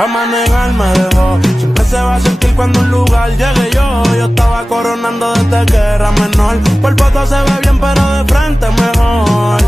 a manejar me dejó. Siempre se va a sentir cuando un lugar llegue yo. Yo estaba coronando desde que era menor. Por foto se ve bien, pero de frente mejor.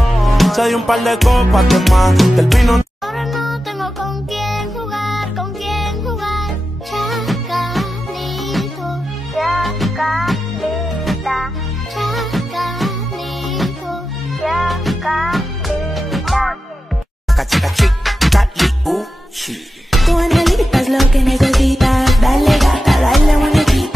Se dio un par de copas de más. Del vino.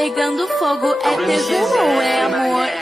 Pegando fogo, é tesão ou é amor?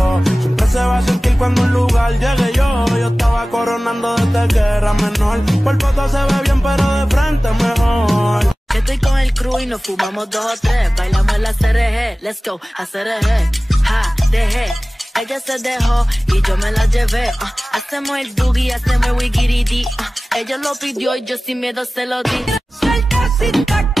A cuando un lugar llegue yo. Yo estaba coronando desde que era menor. Por foto se ve bien, pero de frente mejor. Estoy con el crew y nos fumamos dos o tres. Bailamos la CRG, let's go, a CRG. Ja, dejé. Ella se dejó y yo me la llevé. ah. hacemos el boogie, hacemos el wigiridi. ah. ella lo pidió y yo sin miedo se lo di. Suelta sin taqueta.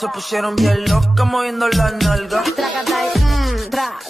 Se pusieron bien locas moviendo las nalgas. Tracata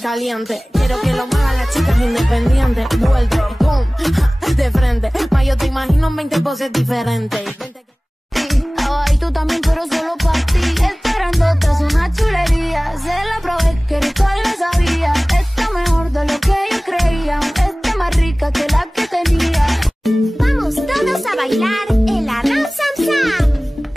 caliente. Quiero que lo muevan las chicas independientes. Vuelta y pum, de frente. Ma, yo te imagino en 20 poses diferentes. Ay, tú también, pero solo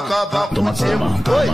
acabar contigo. Oi!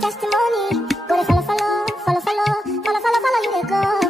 Testimony, agora follow, follow, follow, follow, follow fala, fala.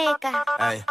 Discoteca. Ay,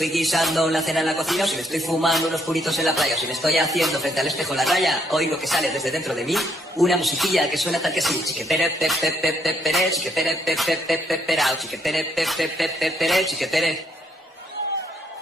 estoy guisando la cena en la cocina, o si me estoy fumando unos puritos en la playa, o si me estoy haciendo frente al espejo la raya, oigo que sale desde dentro de mí una musiquilla que suena tal que así. Chiquetere, pe, pe, pe, pe, pere, chiquetere, pe, pe, pe, pe, perao, chiquetere, pe, pe, pe, pe, pere, chiquetere.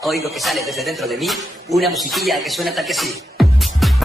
Oigo que sale desde dentro de mí una musiquilla que suena tal que así.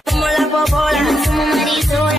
Como la popola, como Marisol.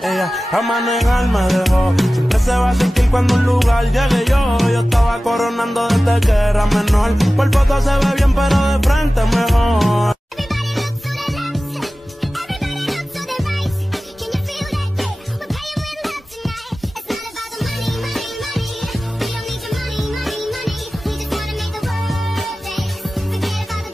Ella a manejar me dejó. Siempre se va a cuando un lugar llegue yo. Yo estaba coronando desde que era menor. Por foto se ve bien, pero de frente mejor.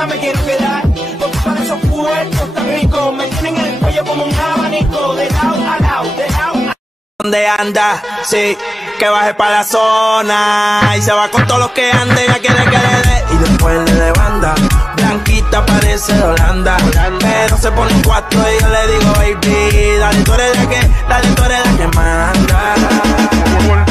Todas me quiero quedar. Porque para esos puertos tan ricos me tienen en el cuello como un abanico. De lado a lado, de lado a ¿Dónde anda? Sí, que baje para la zona. Y se va con todos los que anden, ya quiere que le dé. Y después le de banda. Blanquita parece de Holanda. Pero se pone un cuatro y yo le digo, baby, dale, tú eres de que, dale, tú eres de que manda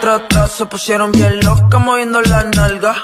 tra, tra, se pusieron bien locas moviendo la nalga.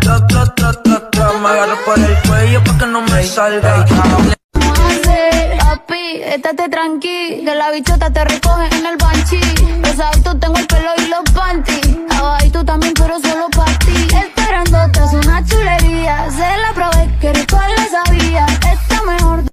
Tra, tra, tra, tra, tra, me agarro por el cuello pa' que no me salga. Hacer, papi? Estate tranqui, que la bichota te recoge en el banchi. Rosadito tengo el pelo y los panties. Abajito también, pero solo para ti. Esperándote es una chulería. Se la probé, que ritual le sabía. Está mejor.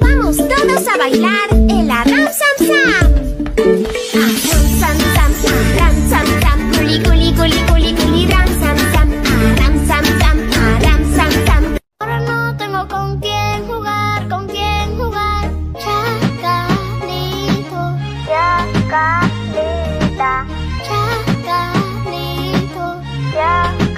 Vamos todos a bailar.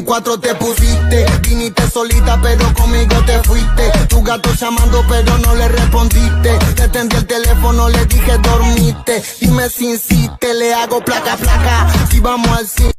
En cuatro te pusiste. Viniste solita, pero conmigo te fuiste. Tu gato llamando, pero no le respondiste. Te tendí el teléfono, le dije dormiste. Dime si insiste, le hago placa, placa. Si vamos al cine.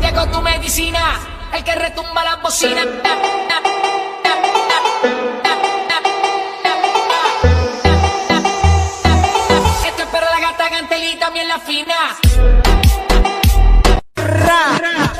Llegó tu medicina, el que retumba las bocinas. Esto es para la gata Gantel y también la fina. Eh,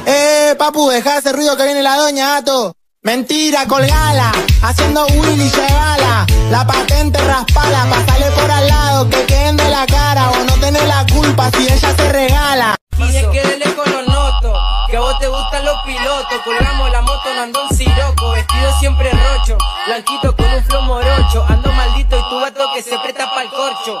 papu, deja ese ruido que viene la doña, gato. Mentira, colgala, haciendo Willy llegala. La patente raspala, pasale por al lado, que queden de la cara o no tenés la culpa si ella se regala. Y es que de lejos lo noto, que a vos te gustan los pilotos. Colgamos la moto, no ando un siroco, vestido siempre rocho. Blanquito con un flow morocho, ando maldito y tu gato que se presta pa'l corcho.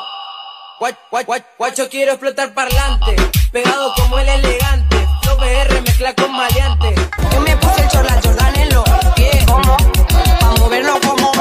Guach- guach- guach- Guacho quiero explotar parlante, pegado como el elegante. Flow BR mezcla con maleante. Yo me puse el chorla Jordan en los pies. Pa' moverlo como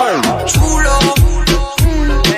chulo.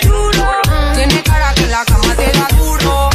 Chulo. Tiene cara que la cama te da duro.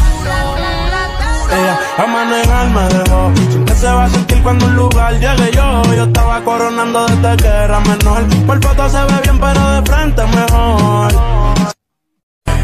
Ella a manejar me dejó. Siempre se va a sentir cuando un lugar llegue yo. Yo estaba coronando desde que era menor. Por foto se ve bien, pero de frente mejor.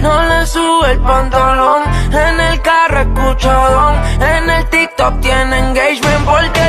No le sube el pantalón, en el carro escucho don, en el TikTok tiene engagement porque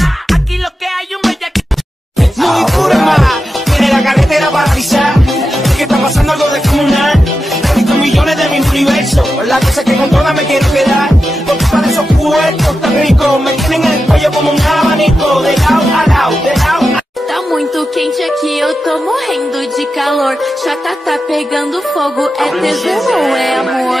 muito quente aqui, eu tô morrendo de calor. Já tá, tá pegando fogo, é tesão ou é amor?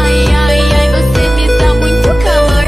Ai, ai, ai, você me dá muito calor.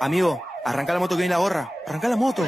Amigo, arranca la moto que viene la gorra. Arranca la moto.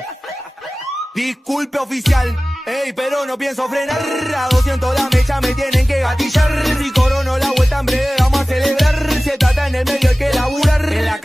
Disculpe oficial, ey, pero no pienso frenar. A 200 la mecha me tienen que gatillar. Si corono la vuelta en breve, vamos a celebrar. Se trata en el medio, hay que laburar. En la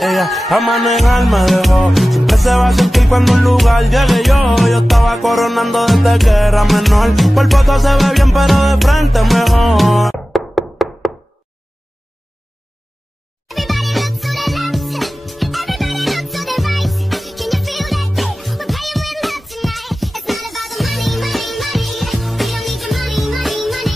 Ella a manejar me dejó. Siempre se va a sentir cuando un lugar llegue yo. Yo estaba coronando desde que era menor. Por foto se ve bien, pero de frente mejor.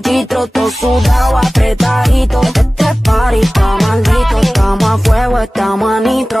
Chitros, todo sudado, apretadito. Este party está maldito, estamos a fuego, estamos a nitro.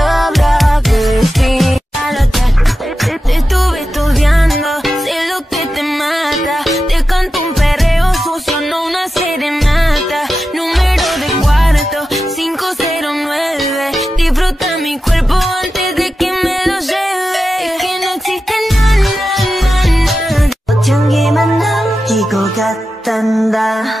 onda.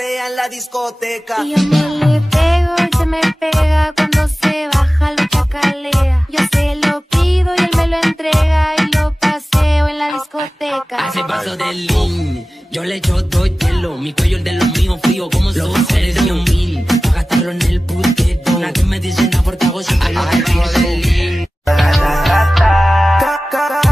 En la discoteca. Y yo me le pego, él se me pega. Cuando se baja, lo chacalea. Yo se lo pido y él me lo entrega. Y lo paseo en la discoteca. Hace paso del lean yo le echo dos hielos, mi cuello el de los míos frío como los un mil. Pa' gastarlo en el putero. Nadie me dice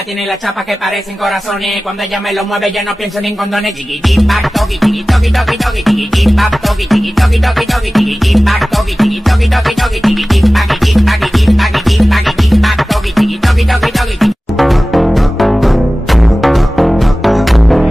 Ella tiene las chapas que parecen corazones. Cuando ella me lo mueve, yo no pienso ni en condones. Chiqui, pac, toqui, chiqui, toqui, toqui, toqui, chiqui, pac, toqui, chiqui, toqui, toqui, toqui, chiqui, pac, toqui, chiqui, toqui, toqui, toqui, chiqui, pac, chiqui, pac, chiqui, pac, chiqui, pac, chiqui, pac, toqui, chiqui, toqui, toqui, toqui, chiqui.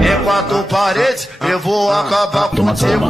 Em quatro paredes, eu vou acabar contigo.